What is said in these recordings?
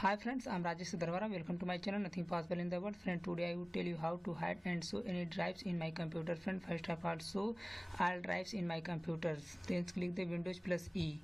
Hi friends, I'm Rajesh Dharwara. Welcome to my channel Nothing Possible in the World. Friend, today I will tell you how to hide and show any drives in my computer. Friend, first of all, show all drives in my computer. Then click the Windows plus E.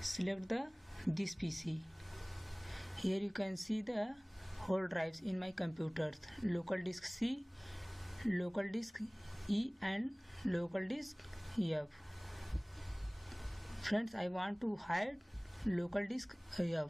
Select the this PC. Here you can see the whole drives in my computer. Local disk C, local disk E and local disk F. Friends, I want to hide local disk F.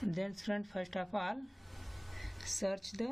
Then friend first of all search the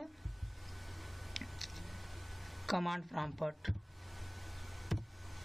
command prompt.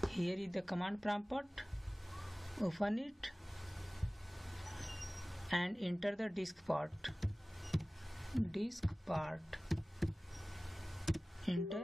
Here is the command prompt. Open it and enter the disk part. Disk part. Enter.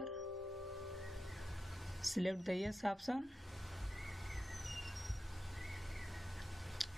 Select the yes option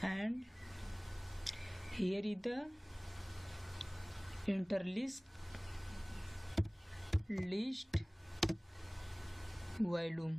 and here is the interlist list volume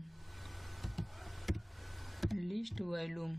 list volume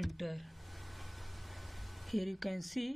enter here you can see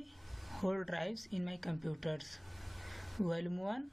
whole drives in my computers. Volume 1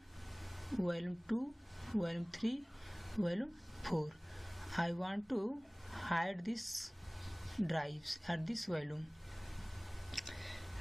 volume 2 volume 3 volume 4 I want to hide this drives at this volume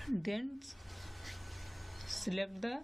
then select the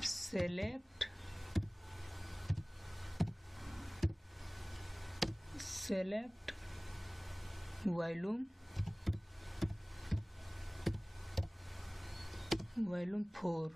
select select volume volume 4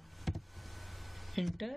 enter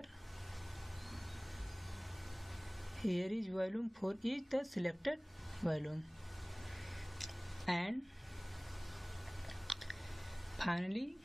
here is volume 4 is the selected volume and finally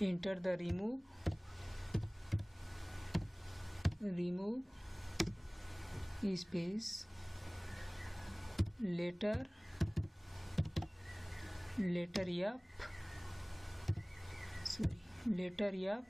enter the remove remove space letter letter up sorry letter up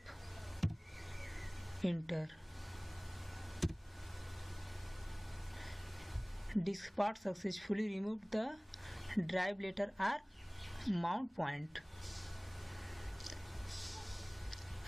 enter diskpart successfully removed the drive letter R mount point.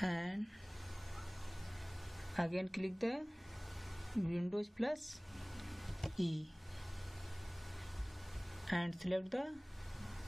And again click the Windows plus E and select the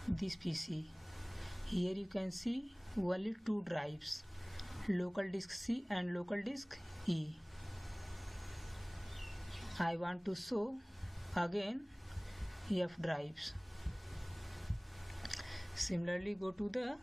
this PC here you can see only two drives local disk C and local disk E. I want to show again F drives. Similarly go to the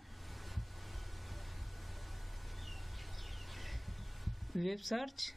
web search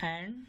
and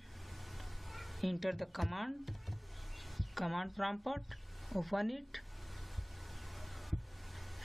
enter the command. Command prompt open it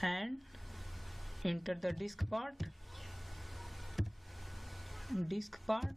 and enter the diskpart. Disk part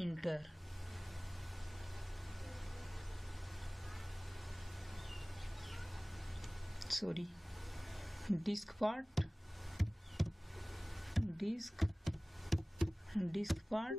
enter sorry. Diskpart. Disk. Disk part.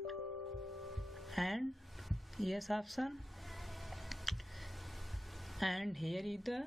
And yes option. And here is the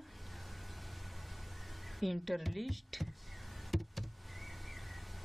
interlist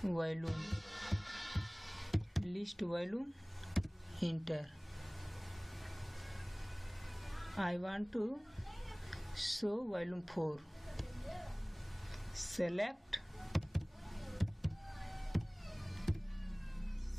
volume. List volume enter. I want to show volume 4 select.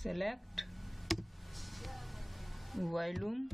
Select. Volume.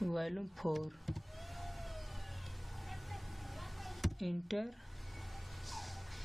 Volume 4 enter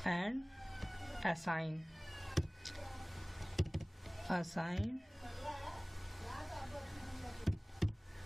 and assign. Assign.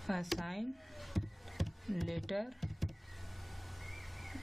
Assign. Letter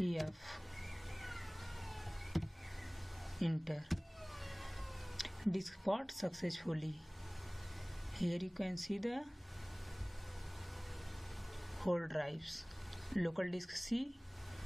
EF enter disk part successfully here you can see the whole drives local disk C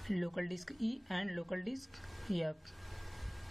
local disk E and local disk F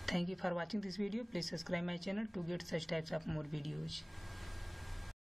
thank you for watching this video please subscribe my channel to get such types of more videos